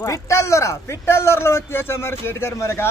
పిట్టల్లోరా పిట్టల్లోరలో వచ్చేసా మరి సేటు గారు మరిగా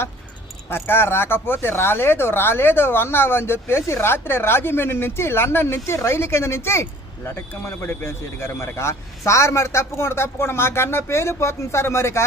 అక్క రాకపోతే రాలేదు రాలేదు అన్నావు అని చెప్పేసి రాత్రి రాజమండ్రి నుంచి లండన్ నుంచి రైలు కింద నుంచి లటక్కమని పడిపోయాను సీటు గారు మరిక సార్ మరి తప్పకుండా తప్పకుండా మా గన్న పేలిపోతుంది సార్ మరిక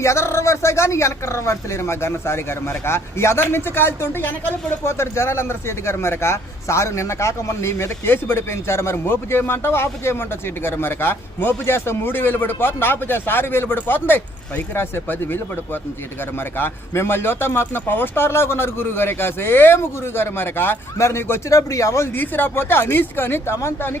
ఎదర వరుస కానీ వెనక వరుస లేరు మా గన్న సారి గారు మరిక ఎదరి నుంచి కాలుతుంటే వెనకాల పడిపోతారు జనాలందరూ సీటు గారు మరిక సారు నిన్న కాక మొన్న నీ మీద కేసు పడిపోయింది మరి మోపు చేయమంటావు ఆపు చేయమంటావు సీటు గారు మరిక? మోపు చేస్తే మూడు వేలు పడిపోతుంది ఆపు చేస్తే ఆరు వేలు పడిపోతుంది. పైకి రాసే పది వేలు పడిపోతుంది సీటు గారు మరిక. మిమ్మల్ని చూస్తే మాత్రం పవర్ స్టార్ లాగా ఉన్నారు గురువు గారిక సేమ్ గురువు గారు మరక. మరి నీకు వచ్చినప్పుడు ఎవరు తీసుకురాకపోతే అనీస్ కానీ తమంతా అని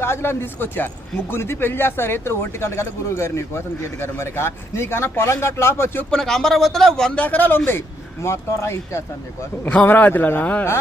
కాజులని తీసుకొచ్చా? ముగ్గురిది పెళ్ళి చేస్తారు ఇద్దరు ఒంటి గంట కదా గురువు గారు నీ కోసం సీటు గారు మరిక. నీకన్నా పొలం గట్ల చెప్పు నాకు అమరావతిలో వంద ఎకరాలు ఉంది. మొత్తం రా ఇచ్చేస్తాను నీకోసం అమరావతిలోనా? ఆ,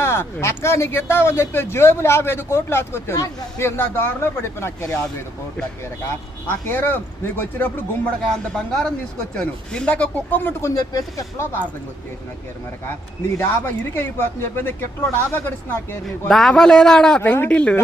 అక్క నీకు ఇస్తామని చెప్పి జేబులు యాభై ఐదు కోట్లు అతుకొచ్చాను. నేను నా దారిలో పడిపోయిన అక్కర యాభై ఐదు కోట్లు అక్కేరక ఆ కేరు నీకు వచ్చినప్పుడు గుమ్మడికాయ అంత బంగారం తీసుకొచ్చాను. ఇందాక కుక్క ముట్టుకుని చెప్పేసి కిట్లో భారతం వచ్చేసి నా కేరు మరక. నీ డాబా ఇరికి అయిపోతుంది చెప్పేసి కిట్లో డాబా గడిచిన కేరు నీకు. డాబా లేదాడా పెంకుటిల్లు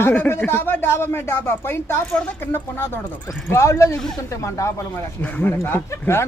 డాబా డాబా మీద డాబా. పైన టాప్ ఉండదు కింద పునాది ఉండదు వాళ్ళు ఎగురుతుంటాయి మన డాబాలు మరి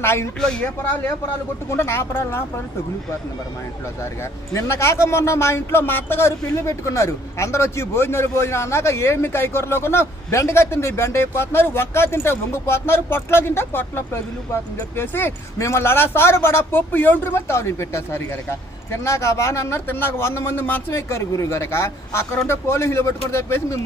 నా ఇంట్లో ఏ పరాలు ఏ పరాలు కొట్టుకుంటే నా పరాలు నా పరాలు తగులిపోతుంది మరి మా ఇంట్లో సారిగా. నిన్న కాక మొన్న మా ఇంట్లో మా అత్తగారు పెళ్ళి పెట్టుకున్నారు. అందరు వచ్చి భోజనాలు భోజనం అన్నాక ఏమి కైకూరలోకున్నా బెండగా తింటే బెండ అయిపోతున్నారు వంకాయ తింటే వంగిపోతున్నారు పొట్లో తింటే పొట్ల పగిలిపోతుంది చెప్పేసి మిమ్మల్ని అడా సారు బడా పప్పు ఏంటి మరి తాను పెట్టారు సార్ గారిక తిన్నాక బాగా అన్నారు తిన్నాక వంద మంది మంచం ఎక్కారు గురువు గారక అక్కడ ఉంటే పోలీసులు పట్టుకొని చెప్పేసి మేము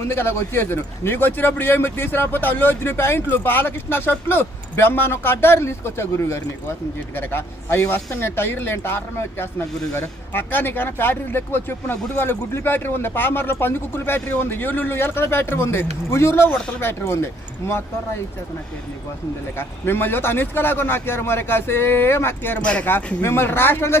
ముందుకు అలాగ వచ్చేసాను నీకు వచ్చినప్పుడు ఏమి తీసుకురాకపోతే అల్లు వచ్చిన ప్యాంట్లు బాలకృష్ణ షర్ట్లు బెమ్మాను ఒక అడ్డారు తీసుకొచ్చా గురువుగారు నీకు కోసం చెట్టు గారు అవి వస్తున్న టైర్లు ఏంటి? ఆటమే వచ్చేస్తున్నా గురువుగారు. అక్క ఫ్యాక్టరీలు ఎక్కువ చెప్పున గుడివాళ్ళు గుడ్లు ఫ్యాక్టరీ ఉంది. పామర్లో పందికుక్కుల ఫ్యాక్టరీ ఉంది. ఏలూరులో ఎలకల ఫ్యాక్టరీ ఉంది. ఉజూరులో ఉడతల ఫ్యాక్టరీ ఉంది. మొత్తం రా ఇచ్చేస్తా కేర్ నీ కోసం తెలియక మిమ్మల్ని చూస్తే అనిసుకోలేక నా కేర్ మరక సేమ్ ఆ కేర్ మరక మిమ్మల్ని రాష్ట్రంగా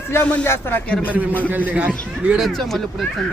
సీఎం అని చేస్తారు ఆ కేర్ మరి మిమ్మల్ని తెలియక వీడొచ్చా మళ్ళీ ఇప్పుడు వచ్చాను